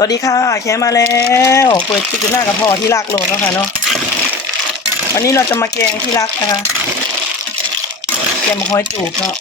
สวัสดีค่ะ แคมาแล้วเปิดจุดหน้ากับพ่อที่รักโหลดแล้วค่ะเนาะวันนี้เราจะมาแกงที่รักนะคะแกงมะฮอยจูบเนาะ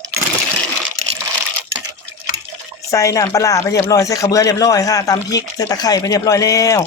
ใส่น้ำปลาไปเรียบร้อยใส่ข้าเบือเรียบร้อยค่ะตำพริกใส่ตะไคร้ไปเรียบร้อยแล้ว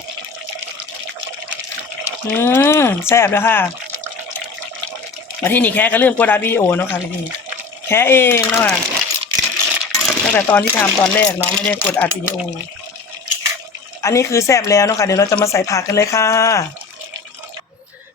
อืมแซ่บแล้วค่ะ มาที่นี่แค่ก็เริ่มกดอัดวิดีโอเนาะค่ะพี่แค่เองเนาะค่ะตั้งแต่ตอนที่ทำตอนแรกเนาะไม่ได้กดอัดวิดีโอ อันนี้คือแซ่บแล้วเนาะค่ะเดี๋ยวเราจะมาใส่ผักกันเลยค่ะ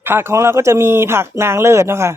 ผักของเราก็จะมีผักนางเลิศเนาะค่ะ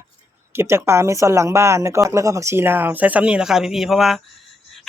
เก็บจากป่าเมซอนหลังบ้านแล้วก็แล้วก็ผักชีลาวใส่ซ้ำนี่แหละค่ะพี่ๆเพราะว่า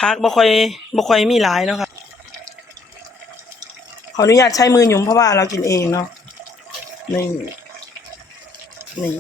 ผักบ่ค่อยบ่ค่อยมีหลายเนาะค่ะขออนุญาตใช้มือหยุมเพราะว่าเรากินเองเนาะนี่นี่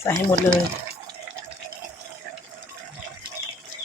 ใส่ให้หมดเลย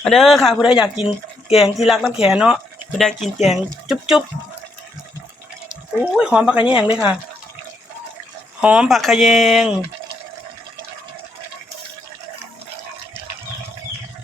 มาเด้อค่ะผู้ใดอยากกินแกงที่รักน้ำแข็งเนาะผู้ใดกินแกงจุ๊บจุ๊บโอ้ยหอมผักกระแยงด้วยค่ะ หอมผักกระแยง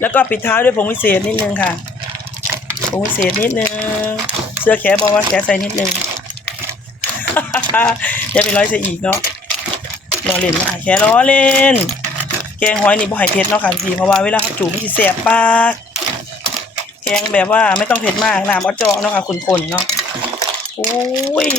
แล้วก็ปิดท้ายด้วยผงวิเศษนิดนึงค่ะผงวิเศษนิดนึงเสื้อแขนบอกว่าแขนใส่นิดนึงอย่าเป็นร้อยใส่อีกเนาะล้อเล่นนะแค่ล้อเล่น แกงหอยนี่บ่ให้เผ็ดเนาะค่ะพี่เพราะว่าเวลาเขาจูบมันสิแสบปากแกงแบบว่าไม่ต้องเผ็ดมากน้ำอาเจาะเนาะค่ะขุนๆเนาะโอ้ย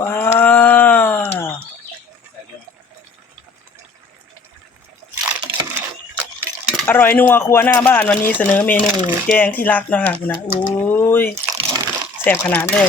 ว้าวอร่อยนัวครัวหน้าบ้านวันนี้เสนอเมนูแกงที่รักเนาะคะคุณนะอุ้ยแสบขนาดเลย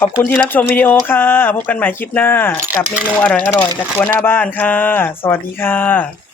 ขอบคุณที่รับชมวิดีโอค่ะ พบกันใหม่คลิปหน้า กับเมนูอร่อยๆจากครัวหน้าบ้านค่ะ สวัสดีค่ะ